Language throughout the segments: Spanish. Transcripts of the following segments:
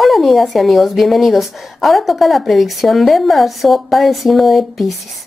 Hola amigas y amigos, bienvenidos. Ahora toca la predicción de marzo para el signo de Pisces.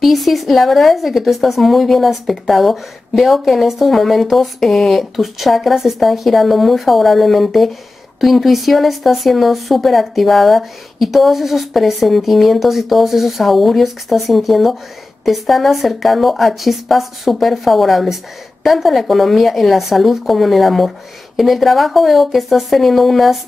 Pisces, la verdad es de que tú estás muy bien aspectado. Veo que en estos momentos eh, tus chakras están girando muy favorablemente. Tu intuición está siendo súper activada y todos esos presentimientos y todos esos augurios que estás sintiendo te están acercando a chispas súper favorables tanto en la economía, en la salud como en el amor. En el trabajo veo que estás teniendo unas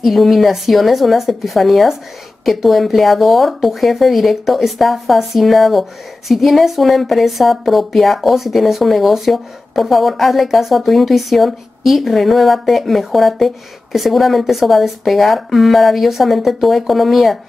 iluminaciones, unas epifanías, que tu empleador, tu jefe directo está fascinado. Si tienes una empresa propia o si tienes un negocio, por favor hazle caso a tu intuición y renuévate, mejórate, que seguramente eso va a despegar maravillosamente tu economía.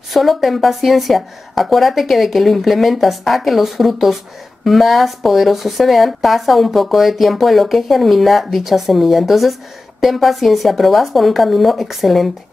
Solo ten paciencia. Acuérdate que de que lo implementas a que los frutos más poderosos se vean, pasa un poco de tiempo en lo que germina dicha semilla. Entonces, ten paciencia, pero por un camino excelente.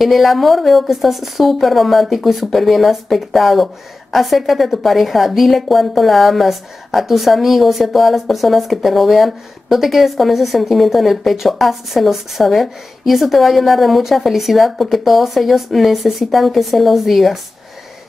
En el amor veo que estás súper romántico y súper bien aspectado. Acércate a tu pareja, dile cuánto la amas, a tus amigos y a todas las personas que te rodean. No te quedes con ese sentimiento en el pecho, házselos saber y eso te va a llenar de mucha felicidad porque todos ellos necesitan que se los digas.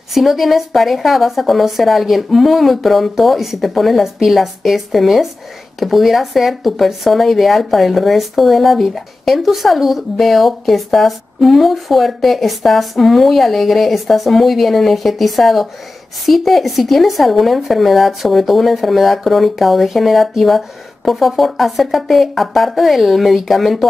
Si no tienes pareja, vas a conocer a alguien muy muy pronto y si te pones las pilas este mes, que pudiera ser tu persona ideal para el resto de la vida. En tu salud veo que estás muy fuerte, estás muy alegre, estás muy bien energetizado. Si, te, si tienes alguna enfermedad, sobre todo una enfermedad crónica o degenerativa, por favor acércate, aparte del medicamento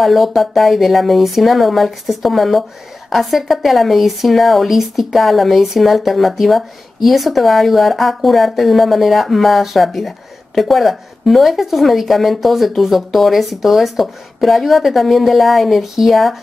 alópata y de la medicina normal que estés tomando, acércate a la medicina holística, a la medicina alternativa y eso te va a ayudar a curarte de una manera más rápida. Recuerda, no dejes tus medicamentos de tus doctores y todo esto, pero ayúdate también de la energía,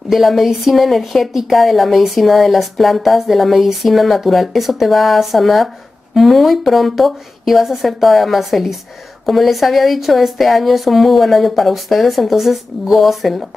de la medicina energética, de la medicina de las plantas, de la medicina natural. Eso te va a sanar muy pronto y vas a ser todavía más feliz. Como les había dicho, este año es un muy buen año para ustedes, entonces gócenlo.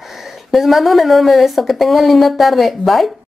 Les mando un enorme beso. Que tengan linda tarde. Bye.